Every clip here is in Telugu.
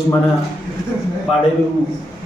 ఈరోజు మన పాడేరు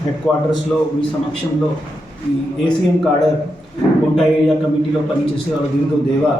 హెడ్ క్వార్టర్స్లో మీ సమక్షంలో ఈ ఏసీఎం కాడర్ కొంట ఏరియా కమిటీలో పనిచేసే వాళ్ళ దీంతో దేవా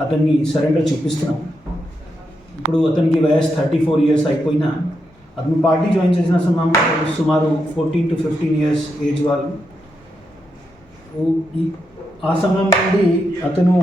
అతన్ని సరెండర్ చూపిస్తున్నాం ఇప్పుడు అతనికి వయసు థర్టీ ఫోర్ ఇయర్స్ అయిపోయినా అతను పార్టీ జాయిన్ చేసిన సమయంలో సుమారు fourteen to fifteen years age వాళ్ళు. ఈ- ఆ సమయం నుండి అతను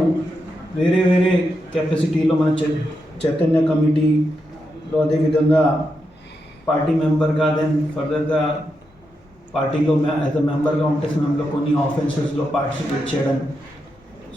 వేరే వేరే కెపాసిటీలో మన చైతన్య కమిటీలో అదేవిధంగా పార్టీ మెంబర్గా దెన్ ఫర్దర్గా పార్టీలో యాజ్ అ మెంబర్గా ఉంటే సమయంలో కొన్ని ఆఫెన్సెస్లో పార్టిసిపేట్ చేయడం.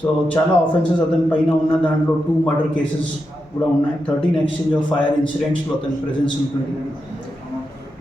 సో చాలా ఆఫెన్సెస్ అతని పైన ఉన్న దాంట్లో టూ మర్డర్ కేసెస్ కూడా ఉన్నాయి. థర్టీన్ ఎక్స్చేంజ్ ఆఫ్ ఫైర్ ఇన్సిడెంట్స్లో అతని ప్రెజెన్స్ ఉంటుంది.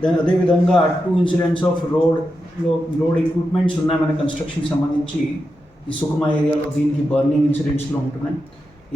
దెన్ అదేవిధంగా టూ ఇన్సిడెంట్స్ ఆఫ్ రోడ్లో రోడ్ ఎక్విప్మెంట్స్ ఉన్నాయి మన కన్స్ట్రక్షన్ సంబంధించి. ఈ సుకుమా ఏరియాలో దీనికి బర్నింగ్ ఇన్సిడెంట్స్లో ఉంటున్నాయి.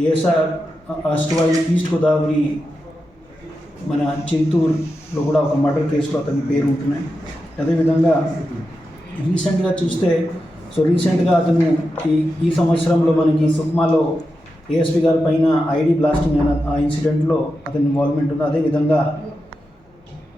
ఏఎస్ఆర్ అస్ట్వైల్ ఈస్ట్ గోదావరి మన లో కూడా ఒక మర్డర్ కేసులో అతని పేరు ఉంటున్నాయి. అదేవిధంగా రీసెంట్గా చూస్తే సో రీసెంట్గా అతను ఈ ఈ సంవత్సరంలో మనకి సుక్మాలో ఏఎస్పీ గారి పైన ఐడి బ్లాస్టింగ్ అయిన ఆ ఇన్సిడెంట్లో అతని ఇన్వాల్వ్మెంట్ ఉంది. అదేవిధంగా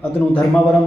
అతను ధర్మవరం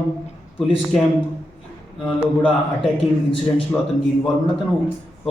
పోలీస్ క్యాంప్లో కూడా అటాకింగ్ ఇన్సిడెంట్స్లో అతనికి ఇన్వాల్వ్మెంట్ అతను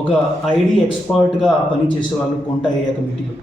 ఒక ఐడి ఎక్స్పర్ట్గా పనిచేసే వాళ్ళు కొంటా ఏరియా కమిటీలో.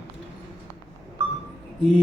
ఈ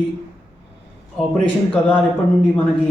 ఆపరేషన్ కదార్ ఎప్పటి నుండి మనకి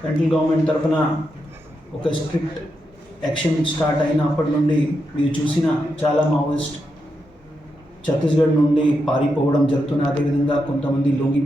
సెంట్రల్ గవర్నమెంట్ తరఫున ఒక స్ట్రిక్ట్ యాక్షన్ స్టార్ట్ అయిన అప్పటి నుండి మీరు చూసిన చాలా మావోయిస్ట్ ఛత్తీస్గఢ్ నుండి పారిపోవడం జరుగుతున్నాయి అదేవిధంగా కొంతమంది లొంగి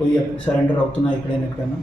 పోయి సరెండర్ అవుతున్నాయి ఎక్కడైనా ఎక్కడైనా.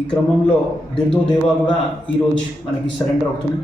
ఈ క్రమంలో దిర్దో దేవా కూడా ఈరోజు మనకి సరెండర్ అవుతున్నాయి.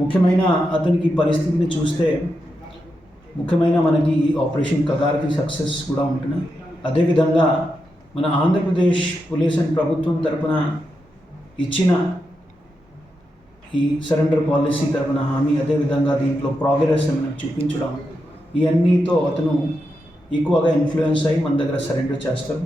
ముఖ్యమైన అతనికి పరిస్థితిని చూస్తే ముఖ్యమైన మనకి ఈ ఆపరేషన్ కగార్కి సక్సెస్ కూడా ఉంటున్నాయి. అదేవిధంగా మన ఆంధ్రప్రదేశ్ పోలీస్ అండ్ ప్రభుత్వం తరపున ఇచ్చిన ఈ సరెండర్ పాలసీ తరపున హామీ అదేవిధంగా దీంట్లో ప్రోగ్రెస్ మనకు చూపించడం ఇవన్నీతో అతను ఎక్కువగా ఇన్ఫ్లుయెన్స్ అయ్యి మన దగ్గర సరెండర్ చేస్తారు.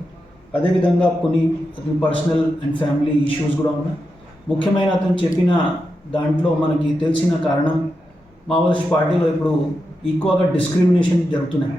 అదేవిధంగా కొన్ని అతని పర్సనల్ అండ్ ఫ్యామిలీ ఇష్యూస్ కూడా ఉన్నాయి. ముఖ్యమైన అతను చెప్పిన దాంట్లో మనకి తెలిసిన కారణం మావోయిస్ట్ పార్టీలో ఇప్పుడు ఎక్కువగా డిస్క్రిమినేషన్ జరుగుతున్నాయి.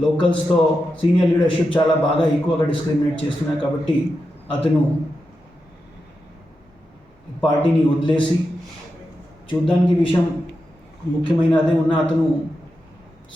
లోకల్స్తో సీనియర్ లీడర్షిప్ చాలా బాగా ఎక్కువగా డిస్క్రిమినేట్ చేస్తున్నాయి కాబట్టి అతను పార్టీని వదిలేసి చూడ్డానికి విషయం ముఖ్యమైన అదే ఉన్న అతను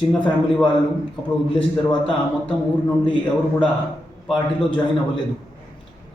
చిన్న ఫ్యామిలీ వాళ్ళు అప్పుడు వదిలేసిన తర్వాత మొత్తం ఊరు నుండి ఎవరు కూడా పార్టీలో జాయిన్ అవ్వలేదు.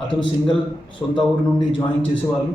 అతను సింగిల్ సొంత ఊరు నుండి జాయిన్ చేసేవాళ్ళు.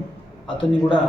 అతన్ని కూడా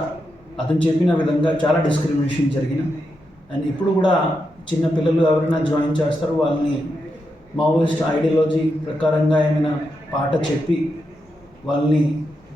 అతను చెప్పిన విధంగా చాలా డిస్క్రిమినేషన్ జరిగిన. అండ్ ఇప్పుడు కూడా చిన్న పిల్లలు ఎవరైనా జాయిన్ చేస్తారో వాళ్ళని మావోయిస్ట్ ఐడియాలజీ ప్రకారంగా ఏమైనా పాట చెప్పి వాళ్ళని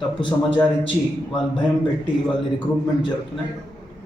తప్పు సమాచారం ఇచ్చి వాళ్ళ భయం పెట్టి వాళ్ళని రిక్రూట్మెంట్ జరుగుతున్నాయి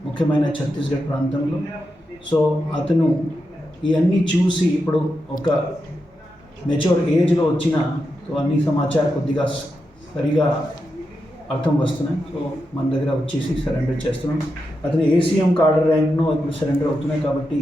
ముఖ్యమైన ఛత్తీస్గఢ్ ప్రాంతంలో. సో అతను ఇవన్నీ చూసి ఇప్పుడు ఒక మెచ్యూర్ ఏజ్లో వచ్చిన సో అన్ని సమాచారం కొద్దిగా సరిగా అర్థం వస్తున్నాయి. సో మన దగ్గర వచ్చేసి సరెండర్ చేస్తున్నాం. అతని ఏసీఎం కార్డు ర్యాంక్ను ఇప్పుడు సరెండర్ అవుతున్నాయి కాబట్టి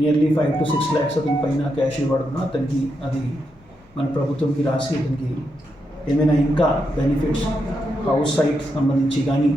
nearly five to six lakhs అతని పైన క్యాష్ ఇవ్వడుతున్నాం అతనికి అది మన ప్రభుత్వంకి రాసి అతనికి ఏమైనా ఇంకా బెనిఫిట్స్ హౌస్ సైట్ సంబంధించి కానీ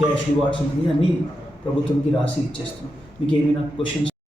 క్యాష్ రివార్డ్స్ అనేది అన్నీ ప్రభుత్వంకి రాసి ఇచ్చేస్తున్నాం. మీకు ఏమైనా క్వశ్చన్స్